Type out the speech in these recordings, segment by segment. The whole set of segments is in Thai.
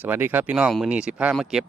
สวัสดีครับพี่น้องมือนี้สิพามาเก็บ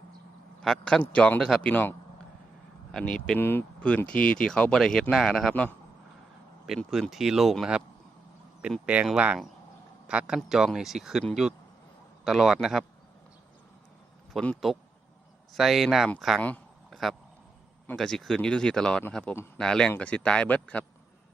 ผักขั้นจองนะครับพี่น้อง อันนี้เป็นพื้นที่ที่เขาบริเฮ็ดหน้านะครับเนาะเป็นพื้นที่โล่งนะครับ เป็นแปลงว่างผักขั้นจองนี่สิขึ้นอยู่ตลอดนะครับ ฝนตกใส่น้ำขังนะครับ มันก็สิขึ้นอยู่ที่ตลอดนะครับ ผมหนาแรงก็สิตายเบิดครับ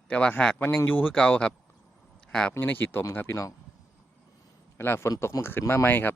แต่ว่าหากมันยังอยู่คือเก่าครับ หากมันยังในขีดตมครับพี่น้อง เวลาฝนตกมันขึ้นมาไหมครับ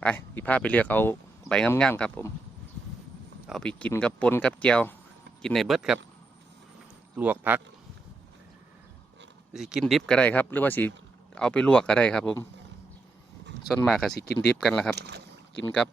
ไปพี่พาไปเลือกเอาใบงามๆครับผม เอาไปกินกับปนกับแจวกินในเบิดครับลวกพักสิกินดิบก็ได้ครับ หรือว่าสิเอาไปลวกก็ได้ครับ ผมส่วนมากก็สิกินดิบกันละครับ กินกับ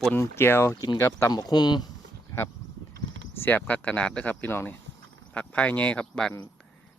ปนแจวกินกับตำบักหุ่งครับแซ่บคักขนาดเด้อครับ พี่น้องนี่ผักไผ่ไงครับบ้าน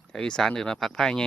แถวอีสานอื่นว่าผักไผ่ไง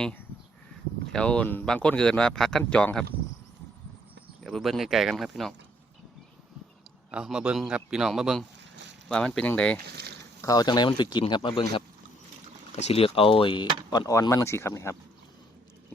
แถวบางคนเกินว่าผักขั้นจองครับ ดี๋ยวไปเบิ้งไกลๆกันครับพี่น้อง เอามาเบิ้งครับพี่น้องมาเบิ้งว่ามันเป็นยังไงเขาเอาจังไรมันไปกินครับมาเบิ้งครับก็สิเลือกเอาอ่อนๆมันจังสิครับนี่ครับ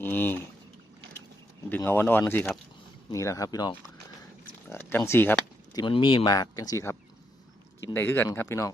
นี่ดึงเอาอ่อนๆจังสิครับ นี่แหละครับพี่น้องจังสีครับ ที่มันมีหมากจังสีครับ กินได้คือกันครับพี่น้อง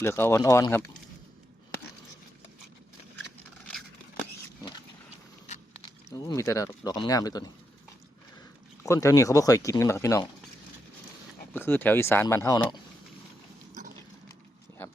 เลือกเอาอ่อนๆครับ มีแต่ดอกงามๆเลยตัวนี้ คนแถวนี้เขาไม่ค่อยกินกันหรอกพี่น้องก็คือแถวอีสานบ้านเฮาเนาะนี่ครับ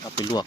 เอาไปลวก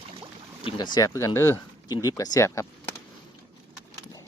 กินกับแซ่บเพื่อกันเด้อกินดิบกับแซ่บครับ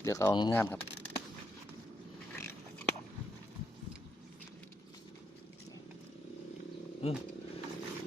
เดี๋ยวเขาเอางามครับ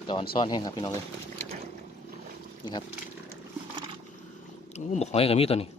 ตอนซ่อนแห้งครับพี่น้องเลย นี่ครับอู้บอกหอยกับมีตัวนี้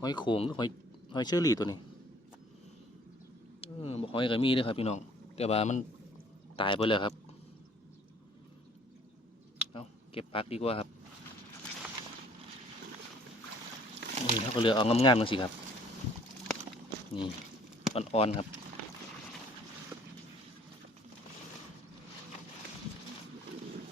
หอยโขงหรือหอยหอยเชอรี่ตัวนี้เออบอกหอยกับมีด้วยครับพี่น้องแต่ว่ามันตายไปแล้วครับเอาเก็บพักดีกว่าครับนี่เขาก็เลือเอางามๆนั่นสิครับ นี่อ่อนๆครับ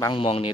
บางมองนี่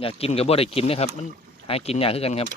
อยากกินกับบ่ได้กินนะครับ มันหากินยากคือกันครับ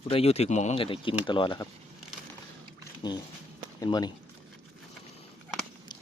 ผู้ใดอยู่ถึงมองมันก็ได้กินตลอดแล้วครับ นี่เห็นบ่นี่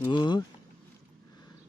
อือ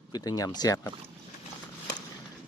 เป็นแต่ยำแซ่บครับ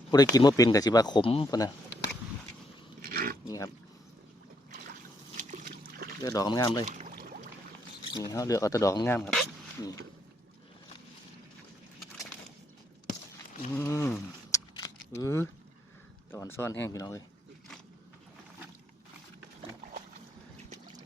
ผู้ใดกินบ่เป็นก็สิว่าขมปะนะนี่ครับเลือกดอกงามเลยนี่เขาเลือกเอาแต่ดอกงามครับนี่ อืมเออตอนซ่อนแห้งพี่น้องเลย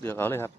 เลือกเอาเลยครับ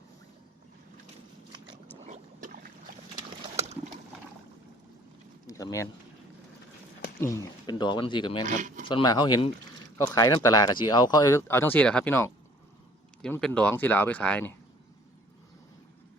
กับแมนอืมเป็นดอกวันสีกับแมนครับ ส่วนมากเขาเห็นเขาขายน้ำตลาดกับสีเอาเขาเอาเอาทั้งสีแหละครับพี่น้องที่มันเป็นดอกสีเหลาเอาไปขายนี่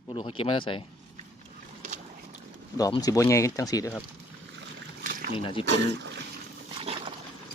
บ่รู้เขาเก็บมาจากไสดอกมันสีบใหญ่จังสีด้วยครับ นี่นะจะเป็น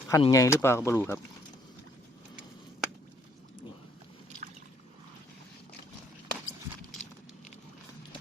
พันธุ์ใหรือเปล่าก็บรูครับ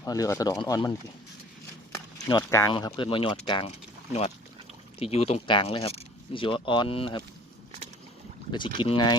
เอาเรือเอาแตะดอกอ่อนมันสิหยอดกลางนะครับเพื่อนว่าหยอดกลางหยอดที่อยู่ตรงกลางเลยครับนี่สิว่าอ่อนนะครับก็จะกินไง่าย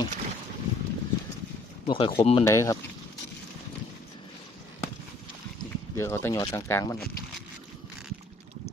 ไม่ค่อยขมมันได้ครับ เดี๋ยวเอาแตะหยอดกลางๆมันครับ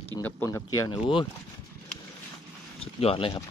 กินกับปนกับเกี๊ยวเนี่ยโอ้ ยสุดยอดเลยครับ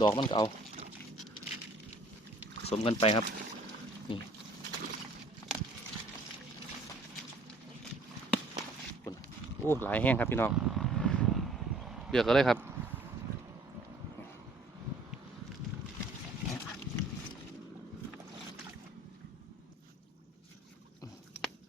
ดอกมันก็เอา สมกันไปครับนี่โอ้หลายแห้งครับพี่น้องเดือกกันเลยครับ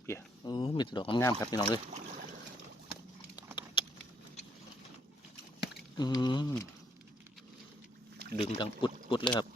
เปียโอ้มีแต่ดอกงามๆครับพี่น้องเลย อืม ดึงดังปุดปุดเลยครับ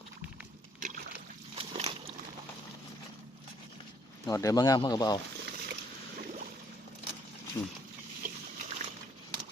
หนอดเดี๋ยวมางามมากกับเอา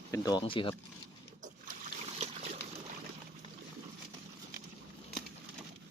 เป็นดอกสิครับ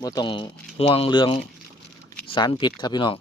ว่าต้องห่วงเรื่องสารพิษครับพี่น้อง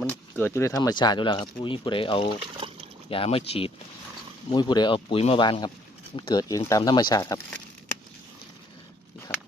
มันเกิดอยู่ในธรรมชาติอยู่แล้วครับมุ้ยผู้ใดเอายามาฉีด มุ้ยผู้ใดเอาปุ๋ยมาบานครับ มันเกิดเองตามธรรมชาติครับนี่ครับ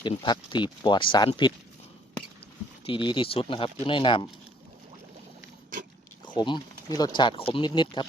เป็นพักที่ปลอดสารพิษ ที่ดีที่สุดนะครับอยู่ในน้ำขมมีรสชาติขมนิดๆครับ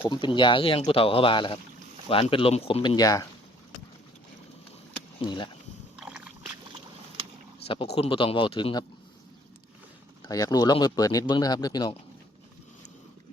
ขมเป็นยาคือยังผู้เฒ่าเขาบาแหละครับ หวานเป็นลมขมเป็นยา นี่แหละสรรพคุณบ่ต้องเว้าถึงครับ ถ้าอยากรู้ลองไปเปิดเน็ตเบิ้งนะครับเด้อพี่น้อง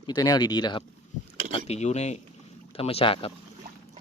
มีแต่แนวดีๆแหละครับ ผักที่อยู่ในธรรมชาติครับ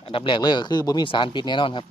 อันดับแรกเลยก็คือบ่มีสารพิษแน่นอนครับ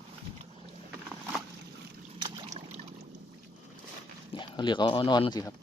เนี่ยเขาเรียกเอาอ่อนๆสิครับ